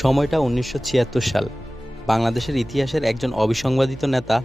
সময়টা উনিশশো ছিয়াত্তর সাল। বাংলাদেশের ইতিহাসের একজন অবিসংবাদিত নেতা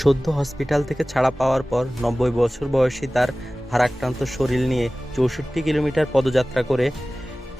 সদ্য হসপিটাল থেকে ছাড়া পাওয়ার পর নব্বই বছর বয়সী তার ভারাক্রান্ত শরীর নিয়ে চৌষট্টি কিলোমিটার পদযাত্রা করে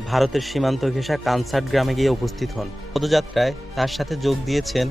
ভারতের সীমান্ত ঘেঁষা কানসার্ট গ্রামে গিয়ে উপস্থিত হন। পদযাত্রায় তার সাথে যোগ দিয়েছেন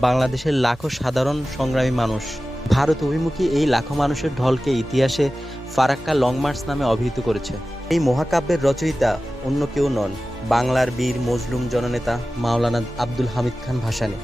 বাংলাদেশের লাখো সাধারণ সংগ্রামী মানুষ। ভারত অভিমুখী এই লাখো মানুষের ঢলকে ইতিহাসে ফারাক্কা লং মার্চ নামে অভিহিত করেছে। এই মহাকাব্যের রচয়িতা অন্য কেউ নন বাংলার বীর মজলুম জননেতা মাওলানা আব্দুল হামিদ খান ভাসানী।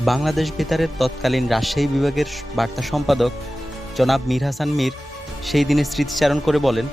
বাংলাদেশ বেতারের তৎকালীন রাজশাহী বিভাগের বার্তা সম্পাদক জনাব মীর হাসান মীর সেই দিনে স্মৃতিচারণ করে বলেন,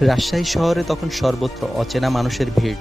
রাজশাহী শহরে তখন সর্বত্র অচেনা মানুষের ভিড়।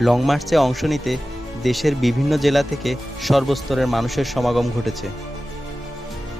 লং মার্চে অংশ নিতে দেশের বিভিন্ন জেলা থেকে সর্বস্তরের মানুষের সমাগম ঘটেছে।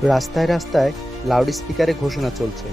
রাস্তায় রাস্তায় লাউড স্পিকারে ঘোষণা চলছে।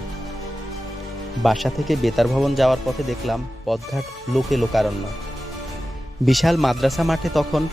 বাসা থেকে বেতার ভবন যাওয়ার পথে দেখলাম পথঘাট লোকে লোকারণ্য। বিশাল মাদ্রাসা মাঠে তখন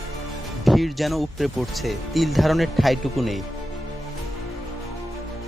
ভিড় যেন উপড়ে পড়ছে তিল ধারণের ঠাইটুকু নেই।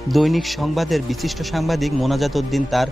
দৈনিক সংবাদের বিশিষ্ট সাংবাদিক মোনাজাত উদ্দিন তার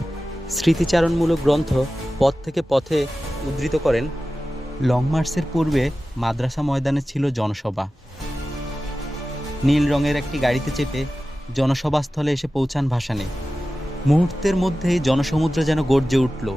স্মৃতিচারণমূলক গ্রন্থ পথ থেকে পথে উদ্ধৃত করেন লং মার্চের পূর্বে মাদ্রাসা ময়দানে ছিল জনসভা। নীল রঙের একটি গাড়িতে চেপে জনসভাস্থলে এসে পৌঁছান ভাসানে। মুহূর্তের মধ্যেই জনসমুদ্র যেন গর্জে উঠল,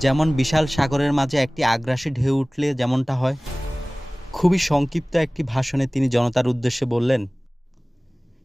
যেমন বিশাল সাগরের মাঝে একটি আগ্রাসী ঢেউ উঠলে যেমনটা হয়। খুবই সংক্ষিপ্ত একটি ভাষণে তিনি জনতার উদ্দেশ্যে বললেন,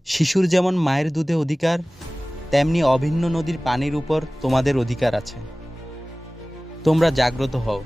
শিশুর যেমন মায়ের দুধে অধিকার, তেমনি অভিন্ন নদীর পানির উপর তোমাদের অধিকার আছে। তোমরা জাগ্রত হও।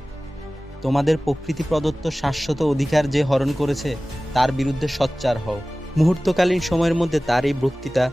তোমাদের প্রকৃতি প্রদত্ত শাশ্বত অধিকার যে হরণ করেছে, তার বিরুদ্ধে সচ্চার হও। মুহূর্তকালীন সময়ের মধ্যে তার এই বক্তৃতা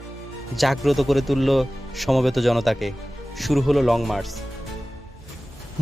জাগ্রত করে তুলল সমবেত জনতাকে। শুরু হলো লং মার্চ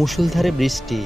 মুষলধারে বৃষ্টি,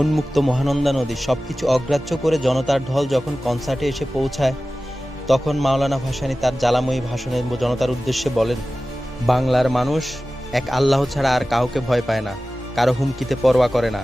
উন্মুক্ত মহানন্দা নদী সবকিছু অগ্রাহ্য করে জনতার ঢল যখন কনসার্টে এসে পৌঁছায়, তখন মাওলানা ভাসানী তার জ্বালাময়ী ভাষণে জনতার উদ্দেশ্যে বলেন, বাংলার মানুষ এক আল্লাহ ছাড়া আর কাউকে ভয় পায় না, কারও হুমকিতে পরোয়া করে না।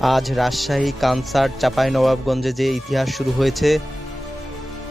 আজ রাজশাহী কানসার্ট চাপাই, নবাবগঞ্জে যে ইতিহাস শুরু হয়েছে,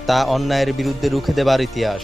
তা অন্যায়ের বিরুদ্ধে রুখে দেবার ইতিহাস।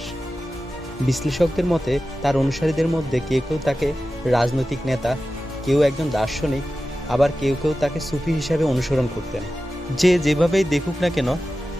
বিশ্লেষকদের মতে, তার অনুসারীদের মধ্যে কেউ কেউ তাকে রাজনৈতিক নেতা, কেউ একজন দার্শনিক, আবার কেউ কেউ তাকে সুফি হিসাবে অনুসরণ করতেন। যে যেভাবেই দেখুক না কেন,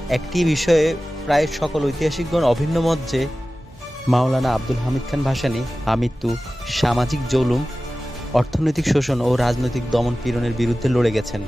একটি বিষয়ে প্রায় সকল ঐতিহাসিকগণ অভিন্ন মত যে, মাওলানা আব্দুল হামিদ খান ভাসানী আমৃত্যু সামাজিক জৌলুম অর্থনৈতিক শোষণ ও রাজনৈতিক দমন পীড়নের বিরুদ্ধে লড়ে গেছেন।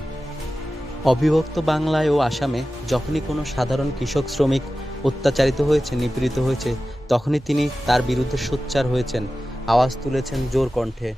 অবিভক্ত বাংলায় ও আসামে যখনই কোনো সাধারণ কৃষক, শ্রমিক অত্যাচারিত হয়েছে, নিপীড়িত হয়েছে, তখনই তিনি তার বিরুদ্ধে সোচ্চার হয়েছেন, আওয়াজ তুলেছেন জোর কণ্ঠে।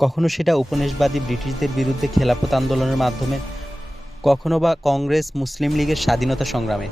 কখনো সেটা উপনিবেশবাদী ব্রিটিশদের বিরুদ্ধে খেলাফত আন্দোলনের মাধ্যমে, কখনো বা কংগ্রেস মুসলিম লীগের স্বাধীনতা সংগ্রামে।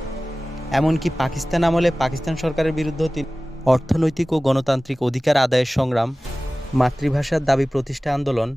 এমনকি পাকিস্তান আমলে পাকিস্তান সরকারের বিরুদ্ধেও তিনি অর্থনৈতিক ও গণতান্ত্রিক অধিকার আদায়ের সংগ্রাম মাতৃভাষার দাবি প্রতিষ্ঠা আন্দোলন,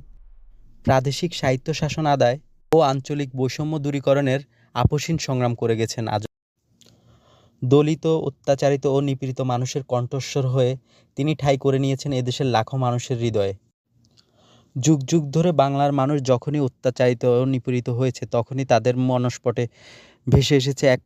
প্রাদেশিক সাহিত্য শাসন আদায় ও আঞ্চলিক বৈষম্য দূরীকরণের আপসীন সংগ্রাম করে গেছেন আজ। দলিত, অত্যাচারিত ও নিপীড়িত মানুষের কণ্ঠস্বর হয়ে তিনি ঠাঁই করে নিয়েছেন এদেশের লাখো মানুষের হৃদয়ে। যুগ যুগ ধরে বাংলার মানুষ যখনই অত্যাচারিত ও নিপীড়িত হয়েছে, তখনই তাদের মনস্পটে ভেসে এসেছে এক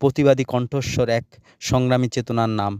প্রতিবাদী কণ্ঠস্বর, এক সংগ্রামী চেতনার নাম।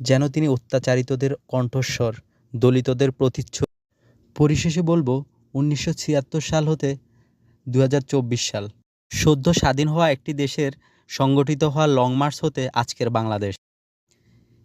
যেন তিনি অত্যাচারিতদের কণ্ঠস্বর দলিতদের প্রতিচ্ছবি। পরিশেষে বলব, উনিশশো ছিয়াত্তর সাল হতে দু হাজার চব্বিশ সাল। সদ্য স্বাধীন হওয়া একটি দেশের, সংগঠিত হওয়া লং মার্চ হতে আজকের বাংলাদেশ।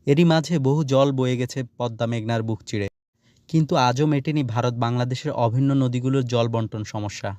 এরই মাঝে বহু জল বয়ে গেছে পদ্মা মেঘনার বুক চিড়ে। কিন্তু আজও মেটেনি ভারত বাংলাদেশের অভিন্ন নদীগুলোর জল বন্টন সমস্যা।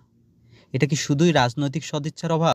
এটা কি শুধুই রাজনৈতিক সদিচ্ছার অভাব?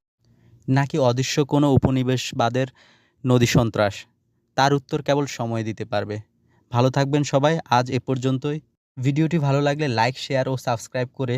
নাকি অদৃশ্য কোনো উপনিবেশবাদের নদী সন্ত্রাস? তার উত্তর কেবল সময় দিতে পারবে। ভালো থাকবেন সবাই। আজ এ পর্যন্তই। ভিডিওটি ভালো লাগলে লাইক, শেয়ার ও সাবস্ক্রাইব করে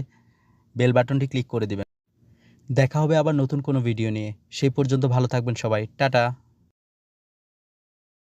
বেল বাটনটি ক্লিক করে দেবেন। দেখা হবে আবার নতুন কোনো ভিডিও নিয়ে। সেই পর্যন্ত ভালো থাকবেন সবাই। টাটা।